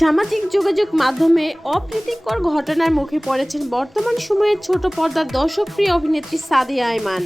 সামাজিক যোগাযোগ মাধ্যমে অপ্রীতিকর ঘটনার মুখে পড়েছেন বর্তমান সময়ের ছোট পর্দার দর্শকপ্রিয় অভিনেত্রী সাদিয়া আয়মান।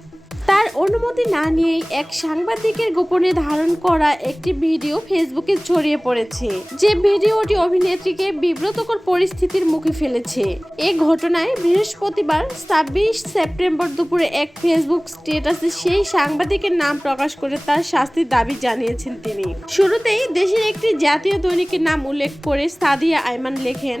তার অনুমতি না নিয়েই এক সাংবাদিকের গোপনে ধারণ করা একটি ভিডিও ফেসবুকে ছড়িয়ে পড়েছে। যে ভিডিওটি অভিনেত্রীকে বিব্রতকর পরিস্থিতির মুখে ফেলেছে। এই ঘটনায় বৃহস্পতিবার ছাব্বিশ সেপ্টেম্বর দুপুরে এক ফেসবুক স্টেটাসে সেই সাংবাদিকের নাম প্রকাশ করে তার শাস্তির দাবি জানিয়েছেন তিনি। শুরুতেই দেশের একটি জাতীয় দৈনিকের নাম উল্লেখ করে সাদিয়া আয়মান লেখেন,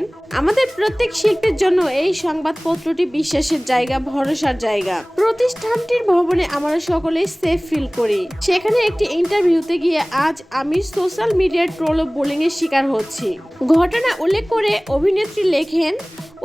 আমাদের প্রত্যেক শিল্পের জন্য এই সংবাদপত্রটি বিশ্বাসের জায়গা, ভরসার জায়গা। প্রতিষ্ঠানটির ভবনে আমরা সকলেই সেফ ফিল করি। সেখানে একটি ইন্টারভিউতে গিয়ে আজ আমি সোশ্যাল মিডিয়ার ট্রোল ও বোলিং এর শিকার হচ্ছি। ঘটনা উল্লেখ করে অভিনেত্রী লেখেন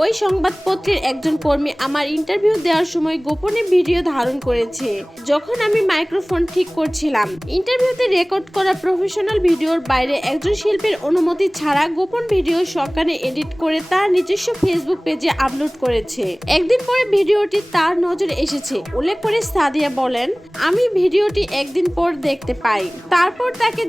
ওই সংবাদপত্রের একজন কর্মী আমার ইন্টারভিউ দেওয়ার সময় গোপনে ভিডিও ধারণ করেছে, যখন আমি মাইক্রোফোন ঠিক করছিলাম। ইন্টারভিউতে রেকর্ড করা প্রফেশনাল ভিডিওর বাইরে একজন শিল্পীর অনুমতি ছাড়া গোপন ভিডিও সকালে এডিট করে তার নিজস্ব ফেসবুক পেজে আপলোড করেছে। একদিন পরে ভিডিওটি তার নজরে এসেছে, উল্লেখ করে সাদিয়া বলেন, আমি ভিডিওটি একদিন পর দেখতে পাই। তারপর তাকে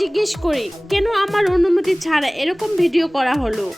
জিজ্ঞেস করি, কেন আমার অনুমতি ছাড়া এরকম ভিডিও করা হলো?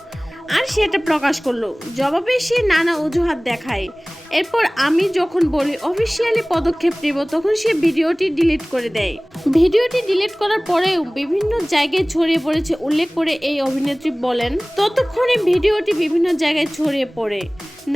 আর সেটা প্রকাশ করল। জবাবে সে নানা অজুহাত দেখায়। এরপর আমি যখন বলি অফিসিয়ালি পদক্ষেপ নেব, তখন সে ভিডিওটি ডিলিট করে দেয়। ভিডিওটি ডিলিট করার পরেও বিভিন্ন জায়গায় ছড়িয়ে পড়েছে উল্লেখ করে এই অভিনেত্রী বলেন, ততক্ষণে ভিডিওটি বিভিন্ন জায়গায় ছড়িয়ে পড়ে।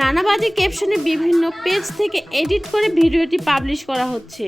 নানাবাদী ক্যাপশনে বিভিন্ন পেজ থেকে এডিট করে ভিডিওটি পাবলিশ করা হচ্ছে।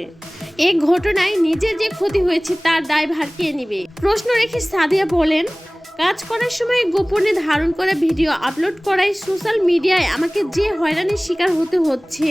এই ঘটনায় নিজের যে ক্ষতি হয়েছে তার দায়ভার কে নেবে? প্রশ্ন রেখে সাদিয়া বলেন কাজ করার সময় গোপনে ধারণ করা ভিডিও আপলোড করায় সোশ্যাল মিডিয়ায় আমাকে যে হয়রানির শিকার হতে হচ্ছে,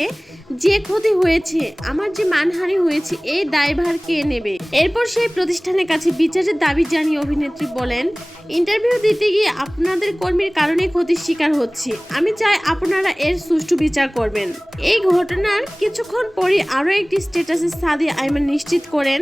যে ক্ষতি হয়েছে, আমার যে মানহানি হয়েছে এই দায়ভার কে নেবে? এরপর সেই প্রতিষ্ঠানের কাছে বিচারের দাবি জানিয়ে অভিনেত্রী বলেন, ইন্টারভিউ দিতে গিয়ে আপনাদের কর্মীর কারণে ক্ষতির শিকার হচ্ছে। আমি চাই আপনারা এর সুষ্ঠু বিচার করবেন। এই ঘটনার কিছুক্ষণ পরই আরও একটি স্ট্যাটাসে সাদি আইমান নিশ্চিত করেন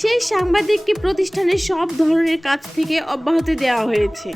সেই সাংবাদিককে প্রতিষ্ঠানের সব ধরনের কাজ থেকে অব্যাহতি দেওয়া হয়েছে।